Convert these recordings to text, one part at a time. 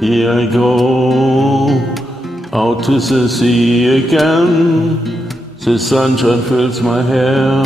Here I go out to the sea again. The sunshine fills my hair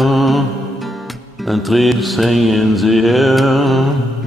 and trees hang in the air.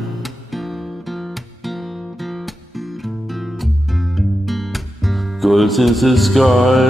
Gold in the sky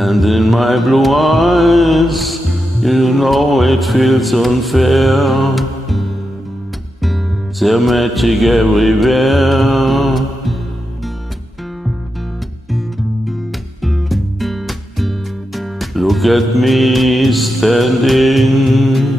and in my blue eyes, you know it feels unfair. Magic everywhere. Look at me standing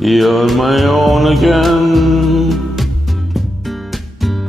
here on my own again.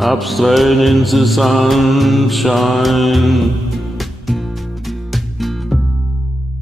Up straight in the sunshine.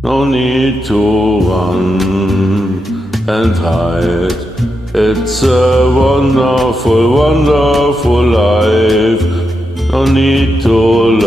No need to run and hide. It's a wonderful, wonderful life. No need to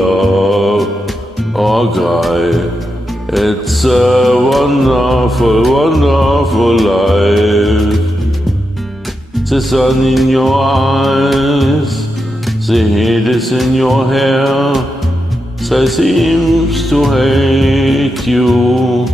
love or cry. It's a wonderful, wonderful life. The sun in your eyes, the heat is in your hair. They seems to hate you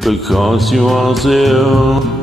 because you are there.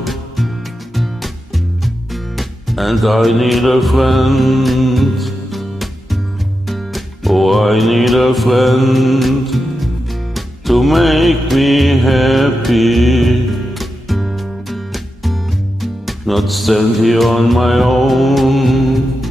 And I need a friend. Oh, I need a friend to make me happy. Not stand here on my own.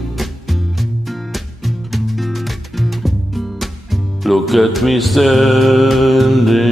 Look at me standing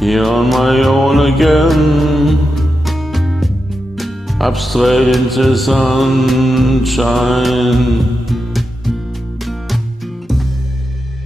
here on my own again. Up straight into sunshine.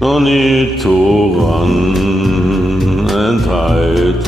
No need to run and hide.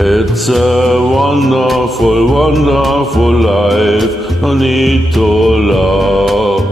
It's a wonderful, wonderful life. No need to laugh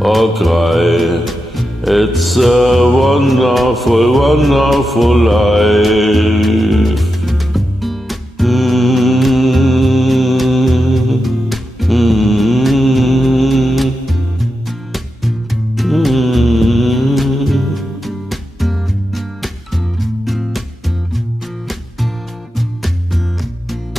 or cry. It's a wonderful, wonderful life.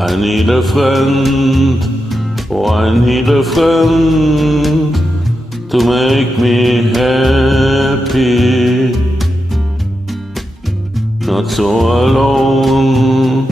I need a friend, oh, I need a friend to make me happy. Not so alone.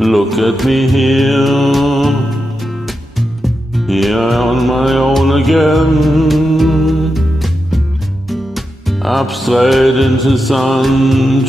Look at me here, here on my own again up straight into sunshine.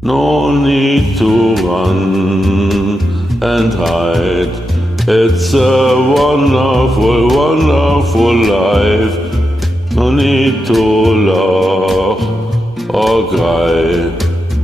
No need to run and hide. It's a wonderful, wonderful life. No need to laugh or cry.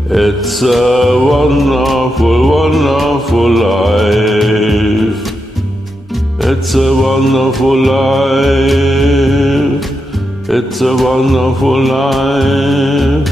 It's a wonderful, wonderful life. It's a wonderful life. It's a wonderful life.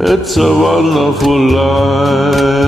It's a wonderful life.